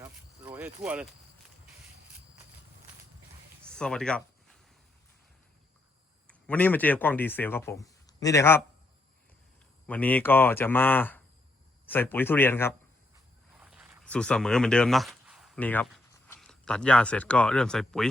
ครับโรยให้ทั่วเลย สวัสดีครับ วันนี้มาเจอกล้องดีเซลครับผม นี่เลยครับ วันนี้ก็จะมาใส่ปุ๋ยทุเรียนครับ สูตรเสมอเหมือนเดิมนะนี่ครับ ตัดหญ้าเสร็จก็เริ่มใส่ปุ๋ย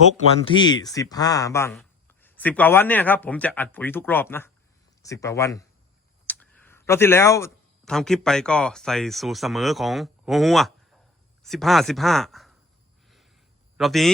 ทุกวันที่สิบห้าบ้างสิบกว่าวันเนี่ยครับ ผมจะอัดปุ๋ยทุกรอบนะสิบกว่าวันรอบที่แล้ว ทำคลิปไปก็ใส่สูตรเสมอของหัวหัวสิบห้าสิบห้ารอบนี้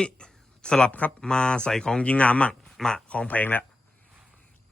สลับครับมาใส่ของยิงงามมั่งมาของแพงแล้ว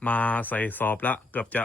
มาใส่สอบแล้วเกือบจะ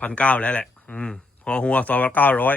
พันเก้าแล้วแหละ อืมหัวหัวสอบละเก้าร้อย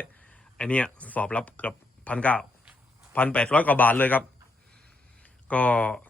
ไอเนี้ยสอบรับเกือบพันเก้าพันแปดร้อยกว่าบาทเลยครับ ก็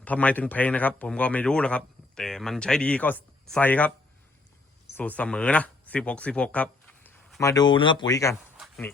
ทำไมถึงแพงนะครับ ผมก็ไม่รู้แล้วครับ แต่มันใช้ดีก็ใส่ครับ สูตรเสมอนะสิบหกสิบหกครับ มาดูเนื้อปุ๋ยกัน นี่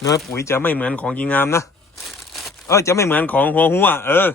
เนื้อปุ๋ยจะไม่เหมือนของยิงงามนะ เออจะไม่เหมือนของหัวหัว เออ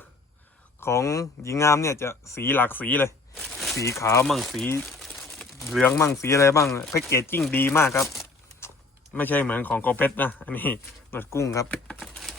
ของยิงงามเนี่ยจะสีหลากสีเลย สีขาวมั่งสีเหลืองมั่งสีอะไรบ้างแพ็กเกจจิ้งดีมากครับ ไม่ใช่เหมือนของโกเพชรนะ อันนี้หนวดกุ้งครับ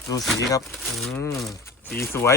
ดูสีครับ อืมสีสวย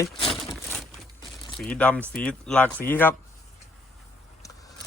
สีดำสีหลากสีครับ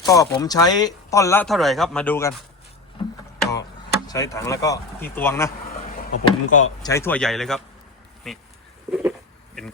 ก็ผมใช้ต้นละเท่าไหร่ครับ มาดูกัน ใช้ถังแล้วก็ที่ตวงนะของผมก็ใช้ถ้วยใหญ่เลยครับ นี่ เป็น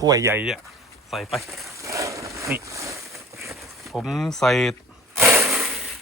ถ้วยใหญ่เนี่ยใส่ไป นี่ ผมใส่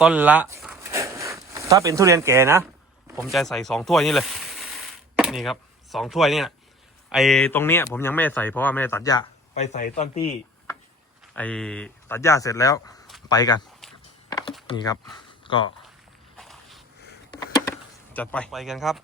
ต้นละ ถ้าเป็นทุเรียนแก่นะ ผมจะใส่สองถ้วยนี่เลย นี่ครับสองถ้วยนี่นะไอ้ตรงเนี้ยผมยังไม่ใส่เพราะว่าไม่ได้ตัดหญ้าไปใส่ต้นที่ ไอ้ตัดหญ้าเสร็จแล้วไปกัน นี่ครับ ก็ จัดไปไปกันครับ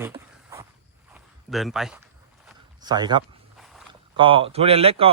นี่เดินไป ใส่ครับ ก็ทุเรียนเล็กก็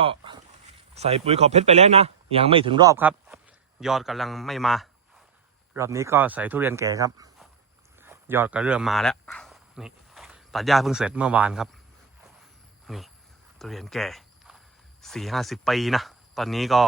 ใส่ปุ๋ยขอบเพชรไปแล้วนะ ยังไม่ถึงรอบครับ ยอดกำลังไม่มา รอบนี้ก็ใส่ทุเรียนแก่ครับ ยอดก็เริ่มมาแล้วนี่ตัดหญ้าเพิ่งเสร็จเมื่อวานครับนี่ทุเรียนแก่สี่ห้าสิบปีนะตอนนี้ก็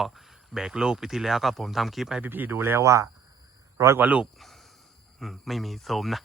แบกลูกไปที่แล้วก็ผมทำคลิปให้พี่ๆดูแล้วว่า ร้อยกว่าลูก ไม่มีโสมนะ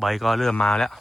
ใบก็เริ่มมาแล้ว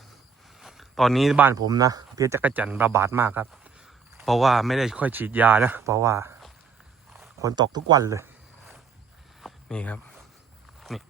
ตอนนี้บ้านผมนะเพี้ยจักรจันระบาดมากครับ เพราะว่าไม่ได้ค่อยฉีดยานะ เพราะว่าฝนตกทุกวันเลย นี่ครับ นี่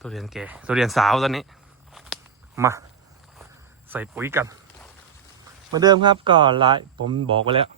ทุเรียนแก่ทุเรียนสาวตอนนี้ มา ใส่ปุ๋ยกันเหมือนเดิมครับก็ลายผมบอกไปแล้ว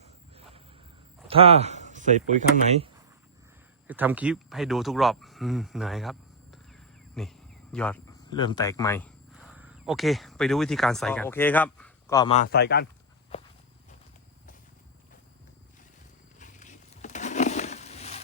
ถ้าใส่ปุ๋ยข้างไหนทำคลิปให้ดูทุกรอบ อืมเหนื่อยครับ ยอดเริ่มแตกใหม่ โอเค ไปดูวิธีการใส่กัน โอเคครับ ก็มาใส่กัน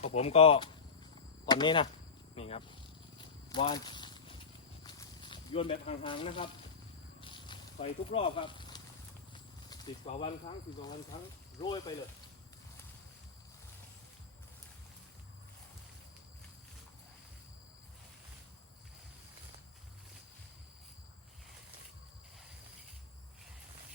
ของผมก็ตอนนี้นะ นี่ครับวานโยนแบบห่างๆนะครับ ใส่ทุกรอบครับสิบกว่าวันครั้งสิบกว่าวันครั้งโรยไปเลย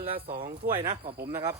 ต้นละสองถ้วยนะของผมนะครับ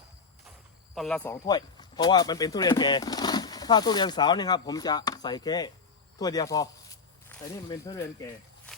ต้นละสองถ้วย เพราะว่ามันเป็นทุเรียนแก่ถ้าทุเรียนสาวนี่ครับผมจะใส่แค่ถ้วยเดียวพอ แต่นี่มันเป็นทุเรียนแก่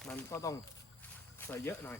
มันก็ต้องใส่เยอะหน่อย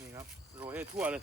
นี่ครับโรยให้ทั่วเลย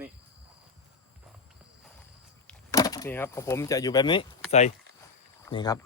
นี่ นี่ครับของผมจะอยู่แบบนี้ใส่นี่ครับ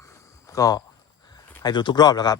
ก็ให้ดูทุกรอบแล้วครับ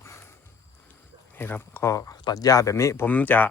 นี่ครับ ก็ตัดหญ้าแบบนี้ ผมจะ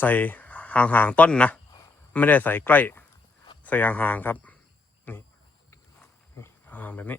ใส่ห่างๆต้นนะ ไม่ได้ใส่ใกล้ ใส่ห่างๆครับ นี่นี่ห่างแบบนี้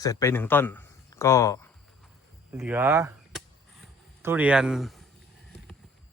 เสร็จไปหนึ่งต้น ก็เหลือ ทุเรียน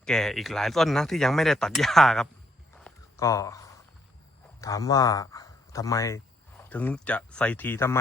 แก่อีกหลายต้นนะ ที่ยังไม่ได้ตัดหญ้าครับ ก็ ถามว่าทำไมถึงจะใส่ทีทำไม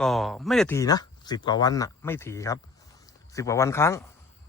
ก็ไม่ได้ทีนะสิบกว่าวันน่ะ ไม่ทีครับสิบกว่าวันครั้ง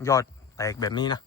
ยอดแตกแบบนี้นะ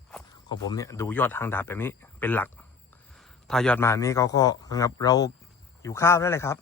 ของผมเนี่ยดูยอดทางดาบแบบนี้เป็นหลัก ถ้ายอดมานี่เขาก็นะครับเราอยู่ข้าวได้เลยครับ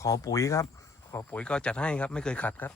ขอปุ๋ยครับ ขอปุ๋ยก็จัดให้ครับ ไม่เคยขัดครับ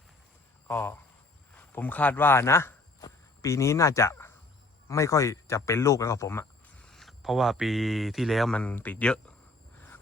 ก็ผมคาดว่านะ ปีนี้น่าจะไม่ค่อยจะเป็นลูกแล้วกับผมอะ เพราะว่าปีที่แล้วมันติดเยอะ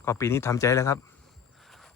ก็ปีนี้ทำใจแล้วครับ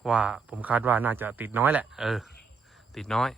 ว่าผมคาดว่าน่าจะติดน้อยแหละ เออ ติดน้อย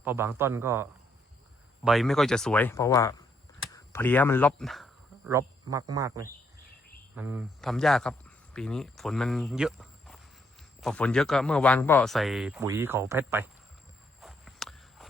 เพราะบางต้นก็ใบไม่ค่อยจะสวย เพราะว่าเพลี้ยมันลบนะรบมากเลย มันทำยากครับ ปีนี้ฝนมันเยอะ พอฝนเยอะก็เมื่อวานก็ใส่ปุ๋ยเขาเพชรไป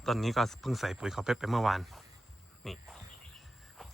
ตอนนี้ก็เพิ่งใส่ปุ๋ยเขาเพชรไปเมื่อวาน นี่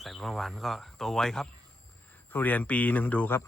ใส่เมื่อวานก็โตไวครับ ทุเรียนปีหนึ่งดูครับ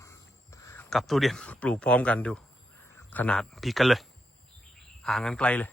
กับทุเรียนปลูกพร้อมกันดู ขนาดพลิกกันเลยห่างกันไกลเลย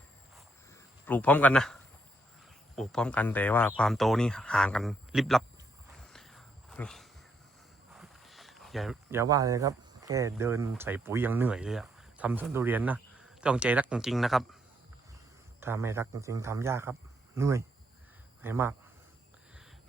ปลูกพร้อมกันนะปลูกพร้อมกันแต่ว่าความโตนี่ห่างกันลิบลับนี่อย่าอย่าว่าเลยครับ แค่เดินใส่ปุ๋ยยังเหนื่อยเลยอะทำสวนทุเรียนนะต้องใจรักจริงๆนะครับ ถ้าไม่รักจริงๆทำยากครับเหนื่อยเหนื่อยมาก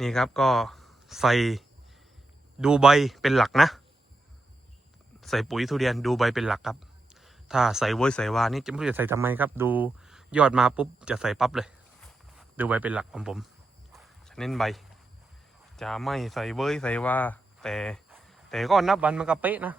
นี่ครับก็ใส่ ดูใบเป็นหลักนะ ใส่ปุ๋ยทุเรียนดูใบเป็นหลักครับ ถ้าใส่เว้ยใส่วานี่จะไม่รู้จะใส่ทำไมครับ ดูยอดมาปุ๊บจะใส่ปั๊บเลย ดูใบเป็นหลักของผมจะเน้นใบ จะไม่ใส่เว้ยใส่ว่าแต่ แต่ก็นับวันมันก็เป๊ะนะ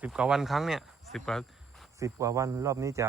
สิบกว่าวันครั้งเนี่ยสิบกว่าสิบกว่าวันรอบนี้จะ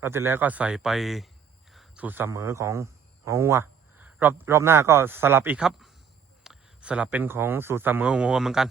รอบที่แล้วก็ใส่ไปสูตรเสมอของของวัวรอบรอบหน้าก็สลับอีกครับ สลับเป็นของสูตรเสมอของวัวเหมือนกัน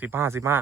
สิบห้าสิบห้า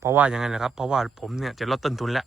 เพราะว่ายังไงละครับ เพราะว่าผมเนี่ยจะลดต้นทุนแล้ว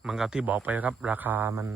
เหมือนกับที่บอกไปครับ ราคามัน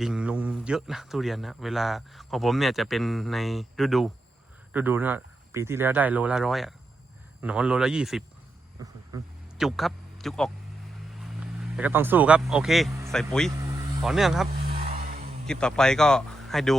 ดิ่งลงเยอะนะทุเรียนนะเวลาของผมเนี่ยจะเป็นในฤดูฤดูเนี่ยปีที่แล้วได้โลละร้อยอะหนอนโลละยี่สิบจุกครับ จุกออก แต่ก็ต้องสู้ครับ โอเค ใส่ปุ๋ยต่อเนื่องครับคลิปต่อไปก็ให้ดู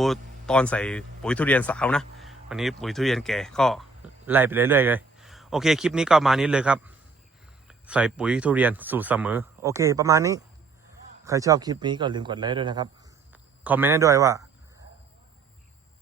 ตอนใส่ปุ๋ยทุเรียนสาวนะ วันนี้ปุ๋ยทุเรียนแก่ก็ไล่ไปเรื่อยๆเลย โอเค คลิปนี้ก็มานี้เลยครับ ใส่ปุ๋ยทุเรียนสูตรเสมอ โอเค ประมาณนี้ ใครชอบคลิปนี้ก็ลืมกดไลค์ด้วยนะครับ คอมเมนต์ให้ด้วยว่า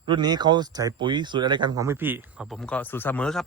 รุ่นนี้เขาใส่ปุ๋ยสูตรอะไรกันของพี่พี่ของผมก็สูตรเสมอครับ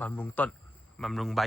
บำรุงต้นบำรุงใบ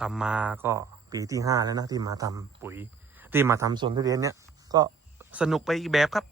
ทำมาก็ปีที่ห้าแล้วนะที่มาทำปุ๋ย ที่มาทำสวนทุเรียนเนี่ย ก็สนุกไปอีกแบบครับ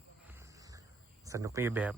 สนุกปีแบบ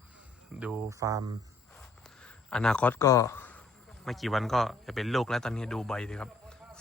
ดูฟาร์ม อนาคตก็ไม่กี่วันก็จะเป็นลูกแล้วตอนนี้ดูใบเลยครับ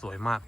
สวยมาก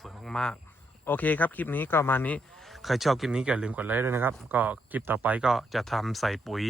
สวยมากๆ โอเคครับ คลิปนี้ก็มานี้ ใครชอบคลิปนี้ก็อย่าลืมกดไลค์ด้วยนะครับ ก็คลิปต่อไปก็จะทำใส่ปุ๋ย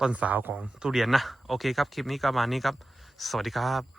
ต้นสาวของทุเรียนนะ โอเคครับ คลิปนี้ก็มานี้ครับ สวัสดีครับ